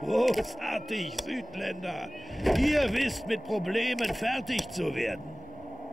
Großartig, Südländer. Ihr wisst, mit Problemen fertig zu werden.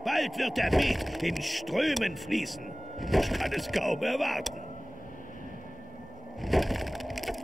Bald wird der Weg in Strömen fließen. Ich kann es kaum erwarten.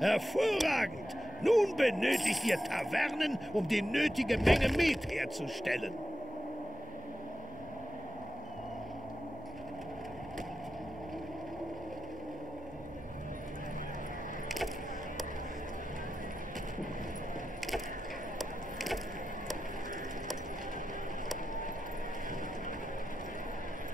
Hervorragend! Nun benötigt ihr Tavernen, um die nötige Menge Met herzustellen.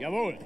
Jawohl.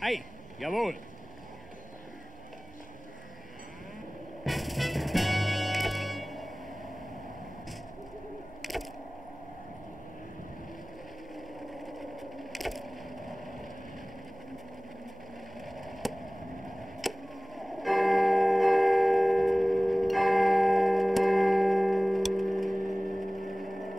Ei, jawohl.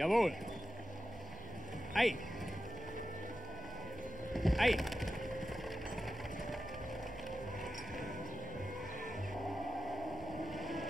Jawohl. Ei. Ei.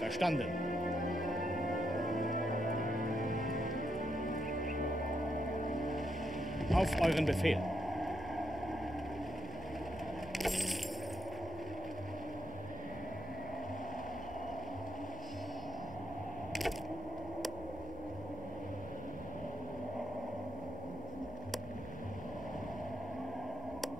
Verstanden. Auf euren Befehl.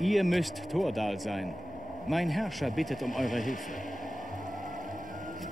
Ihr müsst Tordal sein. Mein Herrscher bittet um eure Hilfe.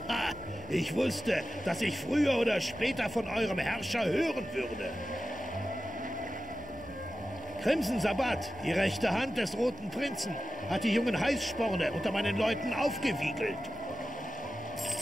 Ha! Ich wusste, dass ich früher oder später von eurem Herrscher hören würde. Crimson Sabbat, die rechte Hand des Roten Prinzen, hat die jungen Heißsporne unter meinen Leuten aufgewiegelt.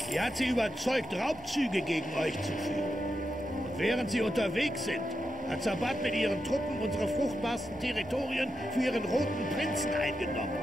Sie hat sie überzeugt, Raubzüge gegen euch zu führen. Und während sie unterwegs sind, hat Sabbat mit ihren Truppen unsere fruchtbarsten Territorien für ihren roten Prinzen eingenommen.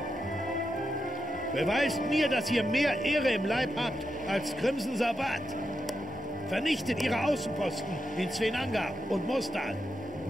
Beweist mir, dass ihr mehr Ehre im Leib habt als Crimson Sabbat. Vernichtet ihre Außenposten in Svenanga und Mostal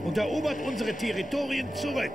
und erobert unsere Territorien zurück.